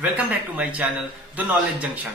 Welcome back to my channel the knowledge junction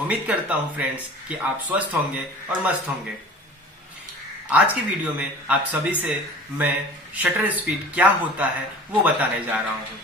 उम्मीद करता हूँ फ्रेंड्स कि आप स्वस्थ होंगे और मस्त होंगे। आज की वीडियो में आप सभी से मैं शटर स्पीड क्या होता है, वो बताने जा रहा हूँ।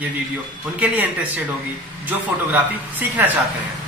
ये वीडियो उनके लिए इंटरेस्टेड होगी, जो फोटोग्राफी सीखना चाहते हैं।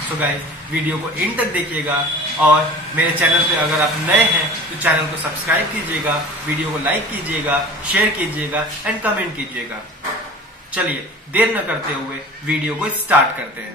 सो so गाइस वीडियो को एंड तक देखिएगा और मेरे चैनल पे अगर आप नए हैं तो चैनल को सब्सक्राइब कीजिएगा वीडियो को लाइक कीजिएगा शेयर कीजिएगा एंड कमेंट कीजिएगा। चलिए, देर न करते हुए वीडियो को स्टार्ट करते हैं।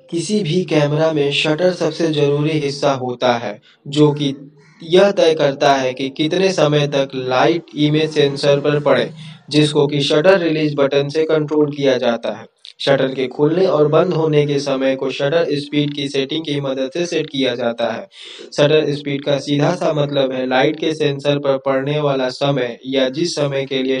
किसी भी कैमरा में शटर सबसे ज़रूरी हिस्सा होता है, जो कि यह तय करता है कि कितने समय तक लाइट इमेज सेंसर पर पड़े, जिसको कि शटर रिलीज़ बटन से कंट्रोल किया जाता है। शटर के खुलने और बंद होने के समय को शटर स्पीड की सेटिंग की मदद से सेट किया जाता है। शटर स्पीड का सीधा सा मतलब है लाइट के सेंसर पर पड़ने वाला समय या जिस समय के लिए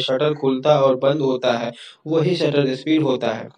शटर खुलता और बंद होता है, वही शटर स्पीड होता है।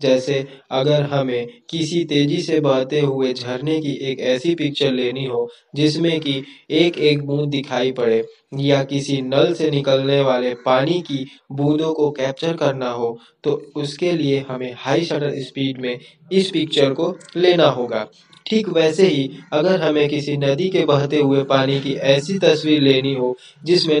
जैसे अगर हमें किसी तेज़ी से बहते हुए झरने की एक ऐसी पिक्चर लेनी हो जिसमें कि एक एक बूंद दिखाई पड़े या किसी नल से निकलने वाले पानी की बूंदों को कैप्चर करना हो तो उसके लिए हमें हाई शटर स्पीड में इस पिक्चर को लेना होगा। ठीक वैसे ही, अगर हमें किसी नदी के बहते हुए पानी की ऐसी तस्वीर लेनी हो, जिसमें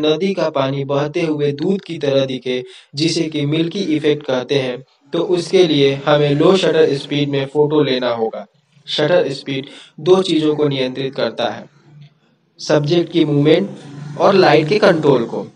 नदी का पानी बहते हुए दूध की तरह दिखे, जिसे कि मिल्की इफ़ेक्ट कहते हैं तो उसके लिए हमें लो शटर स्पीड में फ़ोटो लेना होगा। शटर स्पीड दो चीज़ों को नियंत्रित करता है। सब्जेक्ट की मूवमेंट और लाइट के कंट्रोल को।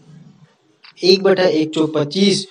एक बटा एक चौक पच्चीस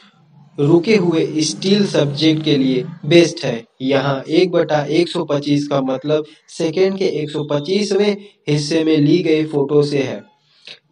रुके हुए स्टील सब्जेक्ट के लिए बेस्ट है। यहाँ एक बटा एक सौ पच्चीस का मतलब सेकेंड के एक सौ पच्चीसवें हिस्से में ली गई फ़ोटो से है।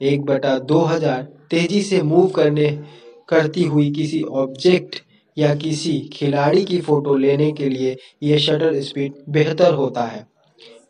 एक बटा दो हज़ार तेज़ी से मूव करने, करती हुई किसी ऑब्जेक्ट या किसी खिलाड़ी की फ़ोटो लेने के लिए यह शटर स्पीड बेहतर होता है।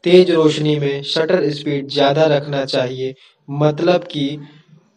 तेज रोशनी में शटर स्पीड ज़्यादा रखना चाहिए मतलब कि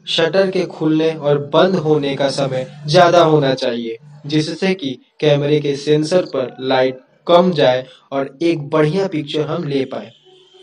शटर के खुलने और बंद होने का समय ज़्यादा होना चाहिए, जिससे कि कैमरे के सेंसर पर लाइट कम जाए और एक बढ़िया पिक्चर हम ले पाए।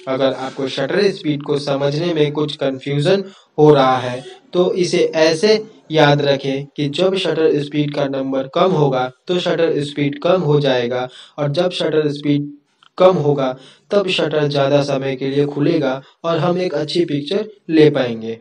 अगर आपको शटर स्पीड को समझने में कुछ कंफ्यूजन हो रहा है तो इसे ऐसे याद रखें कि जब शटर स्पीड का नंबर कम होगा तो शटर स्पीड कम हो जाएगा और जब शटर स्पीड कम होगा, तब शटर ज़्यादा समय के लिए खुलेगा और हम एक अच्छी पिक्चर ले पाएँगे।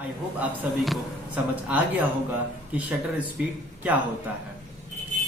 आई होप आप सभी को समझ आ गया होगा कि शटर स्पीड क्या होता है।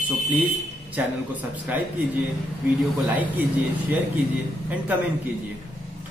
सो प्लीज़ चैनल को सब्सक्राइब कीजिए वीडियो को लाइक कीजिए शेयर कीजिए एंड कमेंट कीजिए।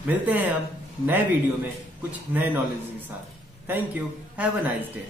मिलते हैं हम नए वीडियो में कुछ नए नॉलेज के साथ। Thank you have a nice day